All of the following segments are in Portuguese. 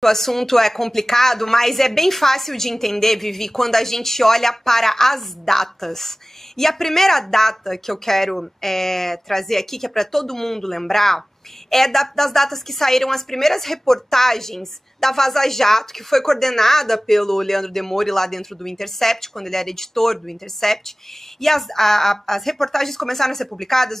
O assunto é complicado, mas é bem fácil de entender, Vivi, quando a gente olha para as datas. E a primeira data que eu quero é, trazer aqui, que é para todo mundo lembrar, é da, das datas que saíram as primeiras reportagens da Vaza Jato, que foi coordenada pelo Leandro Demore lá dentro do Intercept, quando ele era editor do Intercept. E as, a, a, as reportagens começaram a ser publicadas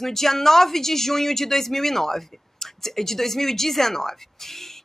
no dia 9 de junho de 2009, de 2019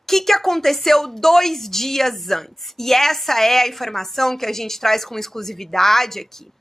que, que aconteceu dois dias antes? E essa é a informação que a gente traz com exclusividade aqui.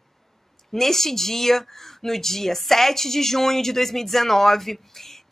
Neste dia, no dia 7 de junho de 2019,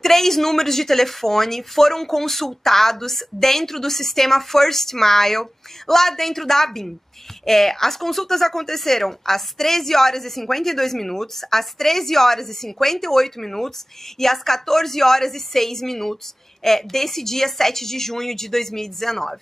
três números de telefone foram consultados dentro do sistema First Mile, lá dentro da ABIN. É, as consultas aconteceram às 13 horas e 52 minutos, às 13 horas e 58 minutos e às 14 horas e 6 minutos é, desse dia 7 de junho de 2019.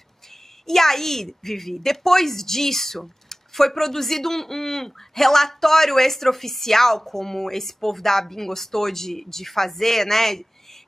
E aí, Vivi, depois disso, foi produzido um, um, relatório extraoficial, como esse povo da ABIN gostou de, de fazer, né?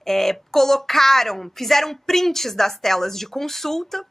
É, colocaram, fizeram prints das telas de consulta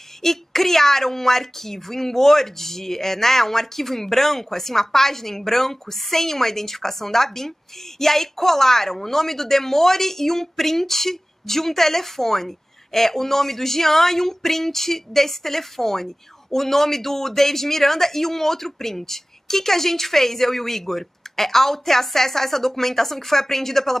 e criaram um arquivo em Word, é, né, um arquivo em branco, assim, uma página em branco, sem uma identificação da BIM, e aí colaram o nome do Demore e um print de um telefone. É, o nome do Jean e um print desse telefone. O nome do David Miranda e um outro print. O que, que a gente fez, eu e o Igor? É, ao ter acesso a essa documentação que foi apreendida pela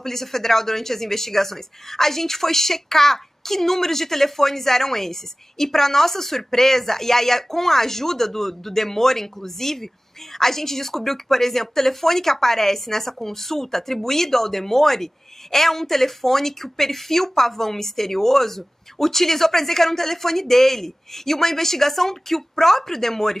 Polícia Federal durante as investigações. A gente foi checar que números de telefones eram esses. E, para nossa surpresa, e aí com a ajuda do, do Demore, inclusive, a gente descobriu que, por exemplo, o telefone que aparece nessa consulta atribuído ao Demore é um telefone que o perfil pavão misterioso utilizou para dizer que era um telefone dele. E uma investigação que o próprio Demore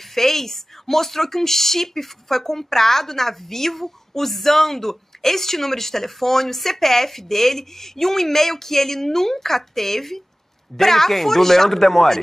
fez mostrou que um chip foi comprado na Vivo usando este número de telefone, o CPF dele e um e-mail que ele nunca teve. Dele quem? Do Leandro Demore.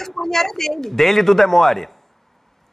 Dele. do Demore.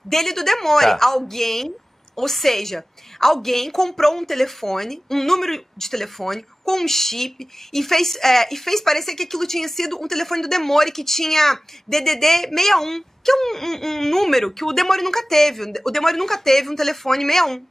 Dele do Demore. Tá. Alguém, ou seja, alguém comprou um telefone, um número de telefone, com um chip e fez, é, e fez parecer que aquilo tinha sido um telefone do Demore que tinha DDD 61, que é um, um, um número que o Demore nunca teve. O Demore nunca teve um telefone 61.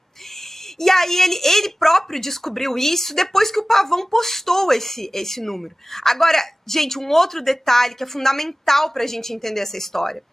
E aí ele, ele próprio descobriu isso depois que o Pavão postou esse, esse número. Agora, gente, um outro detalhe que é fundamental para a gente entender essa história.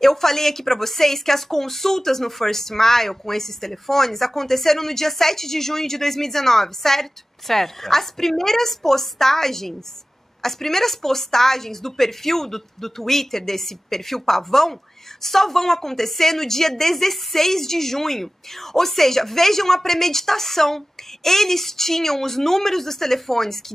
Eu falei aqui para vocês que as consultas no First Mile com esses telefones aconteceram no dia 7 de junho de 2019, certo? Certo. As primeiras postagens, as primeiras postagens do perfil do, do Twitter, desse perfil pavão, só vão acontecer no dia 16 de junho. Ou seja, vejam a premeditação. Eles tinham os números dos telefones que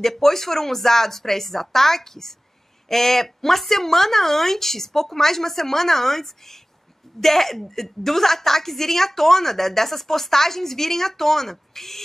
depois foram usados para esses ataques é, uma semana antes, pouco mais de uma semana antes, de, dos ataques irem à tona, de, dessas postagens virem à tona.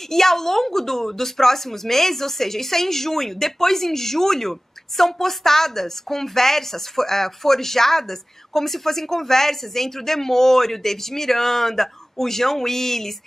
E ao longo do, dos próximos meses, ou seja, isso é em junho, depois em julho, são postadas conversas uh, forjadas como se fossem conversas entre o Demônio, o David Miranda, o João Willis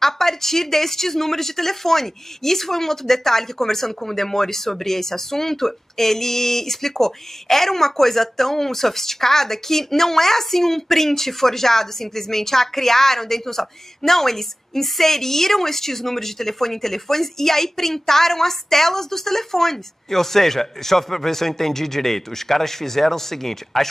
a partir destes números de telefone. E isso foi um outro detalhe que, conversando com o Demore sobre esse assunto, ele explicou. Era uma coisa tão sofisticada que não é assim um print forjado simplesmente, ah, criaram dentro do software. Não, eles inseriram estes números de telefone em telefones e aí printaram as telas dos telefones. Ou seja, só para ver se eu entendi direito, os caras fizeram o seguinte: as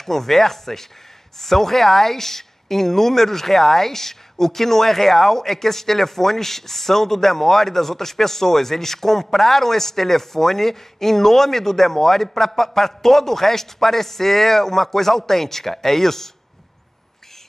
conversas são reais, em números reais o que não é real é que esses telefones são do Demore e das outras pessoas. Eles compraram esse telefone em nome do Demore para todo o resto parecer uma coisa autêntica. É isso?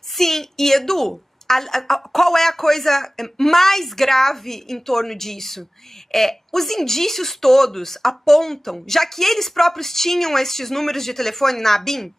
Sim, e Edu, a, a, qual é a coisa mais grave em torno disso? É, os indícios todos apontam, já que eles próprios tinham estes números de telefone na ABIN,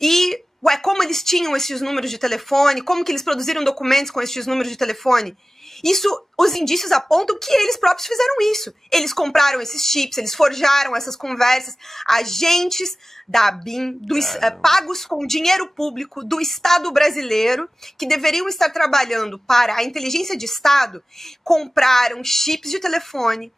e Ué, como eles tinham esses números de telefone? Como que eles produziram documentos com esses números de telefone? Isso, os indícios apontam que eles próprios fizeram isso. Eles compraram esses chips, eles forjaram essas conversas. Agentes da BIM, do, é, pagos com dinheiro público do Estado brasileiro, que deveriam estar trabalhando para a inteligência de Estado, compraram chips de telefone,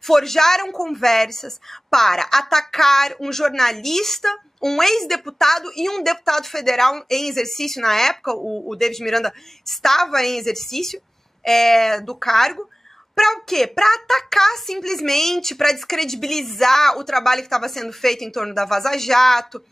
forjaram conversas para atacar um jornalista um ex-deputado e um deputado federal em exercício na época, o, o David Miranda estava em exercício é, do cargo, para o quê? Para atacar simplesmente, para descredibilizar o trabalho que estava sendo feito em torno da Vaza Jato,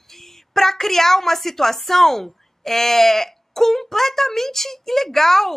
para criar uma situação é, completamente ilegal,